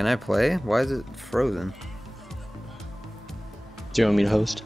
Can I play? Why is it frozen? Do you want me to host?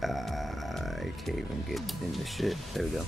Uh, I can't even get in the shit. There we go.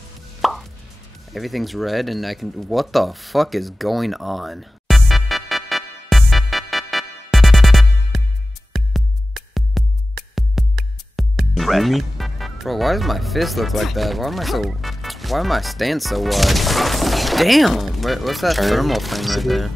Everything's red and I can- What the fuck is going on? Red. Bro, why does my fist look like that? Why am I so... Why am I stand so wide? Damn! What's that Turn. thermal thing right there?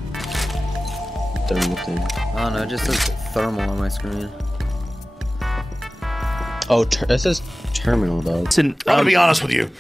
Thermal thing. I don't know, it just says thermal on my screen. Oh, ter- it says terminal, dog. Listen, I'm gonna um, be honest with you.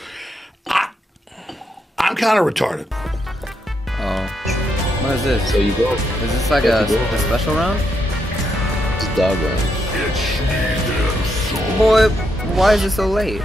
I, I'm kind of retarded. Oh. What is this? So you go. Is this like a, a special round? It's dog round. Boy, why is it so late?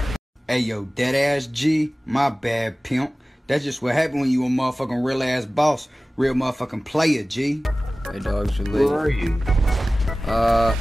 Hey yo, dead ass G, my bad pimp. That's just what happened when you a motherfucking real ass boss, real motherfucking player, G. Hey dogs, you're Where late. are you? Uh.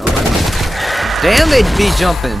oh Damn, they'd be jumping.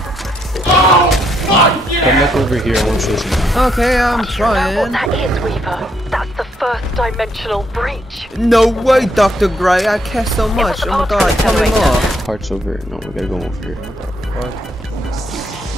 Come back over here. I want to show you something. Okay, I'm You know what trying. that is, Reaper? That's the first dimensional breach. No way, Dr. Gray. I care so much. Oh my god, tell me more. Parts over. No, we gotta go over here.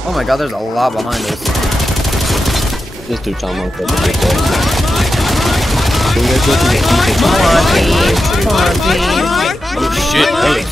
Oh my god, there's a lot behind us. This dude talking about So Come on, team. Come on, team. shit, Alex.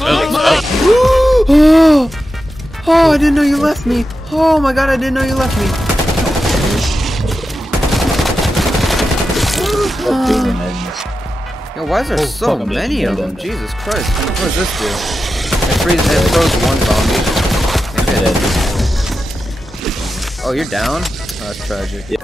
Oh, oh, I didn't know you left me. Oh my god, I didn't know you left me. Yo, why is there so fuck, I'm many of them? Jesus Christ. What this do? It freezes, throws one zombie. Oh, you're down? Oh, that's tragic.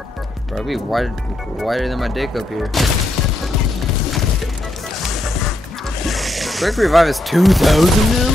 Bro, we wider, wider than my dick up here. Quick revive is 2,000 now?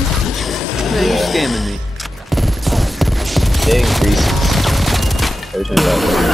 Man, you're scamming me. It increases. Every time.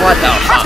What the fuck?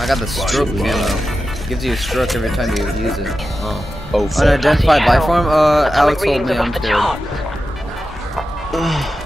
I got the stroke camo. Gives you a stroke every time you use it. Oh. Oh, fuck. Unidentified life form? Uh, Alex told me are I'm off scared.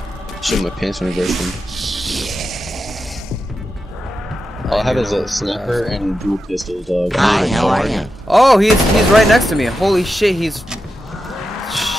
charts. Shit, my pants when I burst them. All I have is a sniper and dual pistols, dog. Hi, how are you? Oh, he's he's right next to me. Holy shit, he's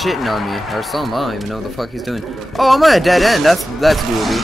shitting on me or something. I don't even know what the fuck he's doing. Oh, I'm at a dead end. That's that's doable.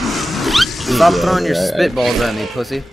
Stop Yeah, throwing your I- I- at me, pussy.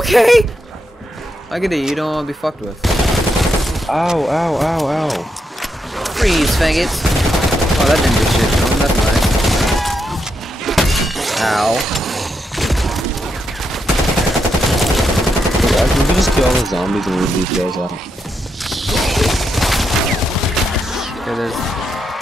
Okay. I get it. You don't want to be fucked with. Ow, ow, ow, ow. Freeze, faggots. Oh, that didn't do shit. No, that's nice. Ow. Guys, we just kill all the zombies and we'll leave you guys out. Okay, there's.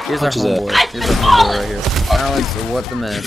Here's our Much is that? homeboy. Here's our homeboy right here. Alex, what the mess?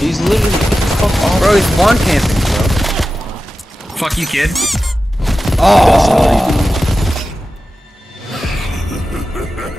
He's literally fuck off. Bro, he's spawn camping, bro. Fuck you, kid. Oh.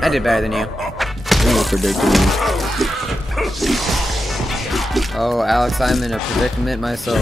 I did better than you. I'm not predicting. Oh, Alex, I'm in a predicament myself.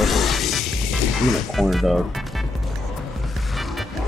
I'm in a corner, dog.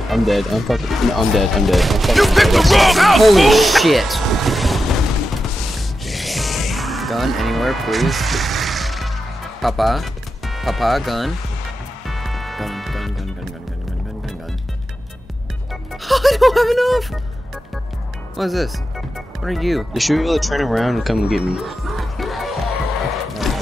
I'm dead. I'm fucking. No, I'm dead. I'm dead. I'm fucking you picked the wrong house. Holy shit! Gun anywhere, please. Papa. Papa, gun. Gun, gun, gun, gun, gun, gun, gun, gun, gun, gun. I don't have enough! What is this? What are you? You should be able to turn around and come and get me. I'm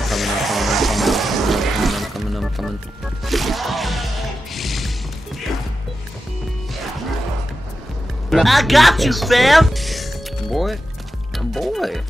coming, I'm coming, I'm coming, I'm coming, I'm coming, I'm coming. I got you, fam. Boy. Boy.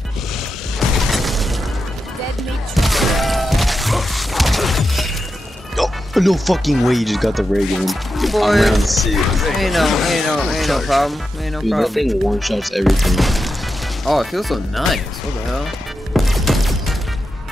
No fucking way you just got the ray gun. Boy. Round six. Ain't no, ain't no, ain't no problem. Ain't no Dude, that problem. thing one shots everything. Oh, it feels so nice. What the hell?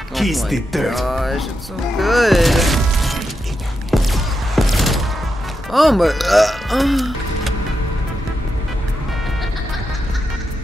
Oh Kiss my the dirt. gosh, it's so good. Oh my. Uh, uh.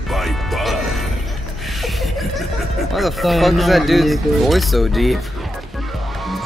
Bye bye. Why the fuck is that dude's voice so deep?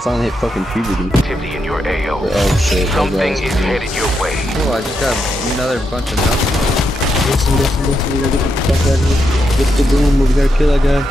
Finally hit fucking puberty. activity in your AO. Oh shit. oh, Something guys. is headed your way. Oh, I just got another bunch of nothing. Listen, listen, listen. We gotta get the fuck out of here. Get the boom. We gotta kill that guy.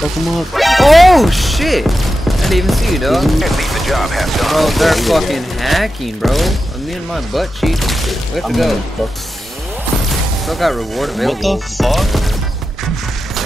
Fuck him up. Oh shit! I didn't even see you, dog. At least the job has done. Bro, they're fucking hacking, bro. Me and my butt cheeks. We have to go. Still got reward available. What the fuck?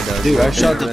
Does. Dude, I shot the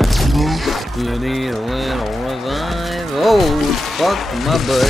You need a little revive. Oh, fuck my butt.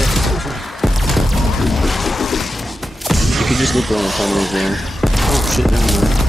You could just look around the tunnels there. Oh shit, never mind.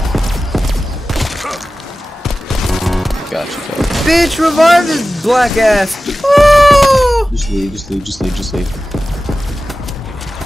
Gotcha, gotcha. Bitch, revive this black ass. Oh! Just leave, just leave, just leave, just leave.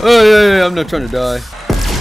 Oh, yeah, yeah, I'm not trying to die. I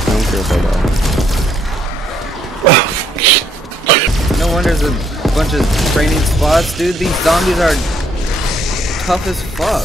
don't care if I die. No wonder there's a bunch of training spots, dude. These zombies are tough as fuck.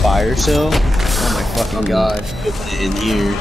Fire cell? Oh my fucking god. Open in here.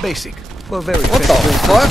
Basic. Well, very What the fuck?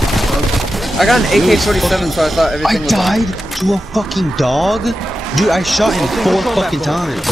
I got an AK-47, so I thought I everything was I died to a fucking dog? Dude, I shot him four fucking times.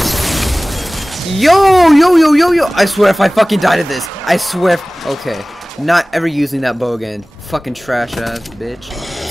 Yo, yo, yo, yo, yo! I swear if I fucking died of this, I swear. Okay, not ever using that bow again. Fucking trash ass bitch.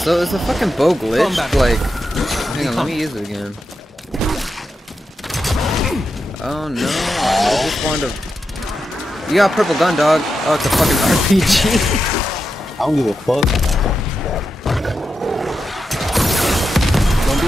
So it's a fucking bow glitched? Like, hang on, let me use it again. Oh no, I just wanted to. You got a purple gun, dog. Oh, it's a fucking RPG. I don't give a fuck.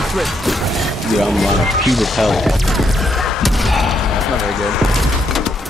Be threatened. Dude, I'm on a pubic hell. That's not very good.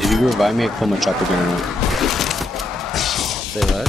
If you revive me, I pull my chopper gun out. Say that.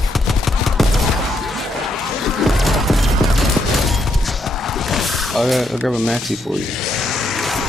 I'll, gra- I'll grab a maxi for you.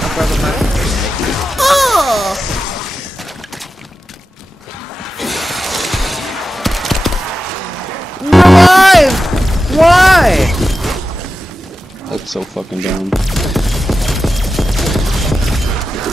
I'll grab a max. That's so fucking dumb.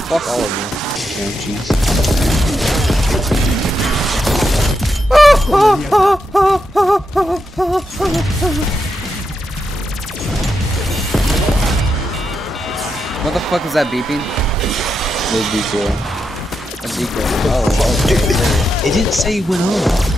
Fuck all of you. Damn cheese. What the fuck is that beeping? Those before. A decoy. Oh oh, oh, oh, oh, It didn't say it went off.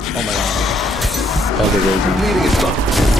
oh my god. Other version. Leading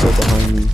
So behind me.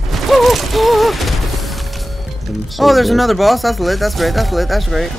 I'm so Oh, there's dead. another boss. That's lit. That's great. That's lit. That's great.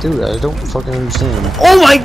Dude, I don't fucking understand. Oh my!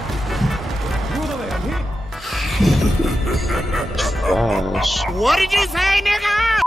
Gosh. What did you say, nigga?